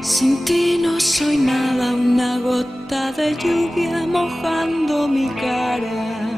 Sin ti no soy nada, una gota de lluvia mojando mi cara.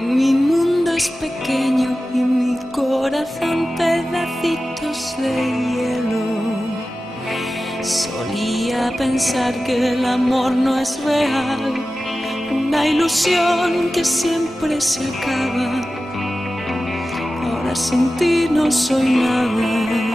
Mi mundo es pequeño y mi corazón pedacitos de hielo. Solía pensar que el amor no es real, una ilusión que siempre se acaba. Sin ti no soy nada.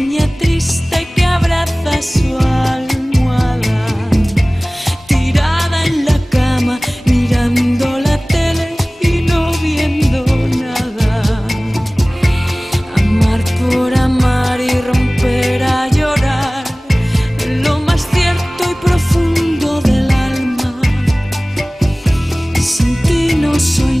Sin no soy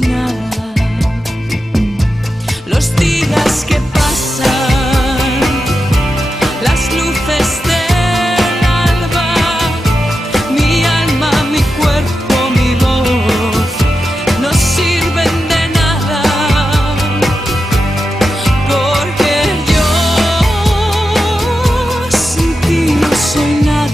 los días que pasan, las luces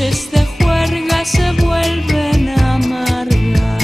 noches de juerga se vuelven amargas.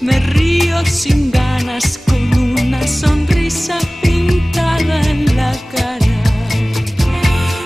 Me río sin ganas con una sonrisa pintada en la cara.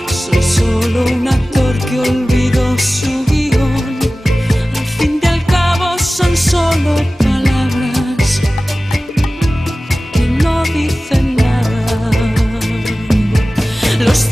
Soy solo un actor que olvidó su guion. Al fin y al cabo son solo palabras que no dicen nada. Los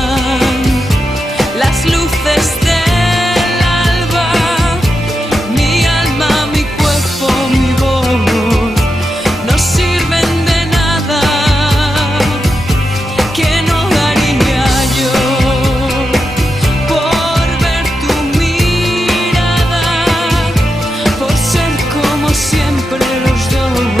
siempre los dos,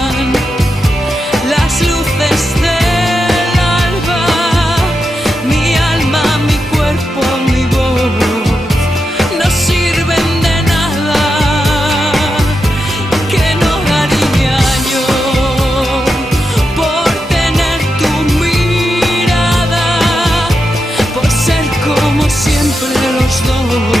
slow